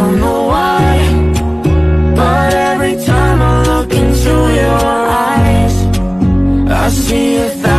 don't know why But every time I look into your eyes I see a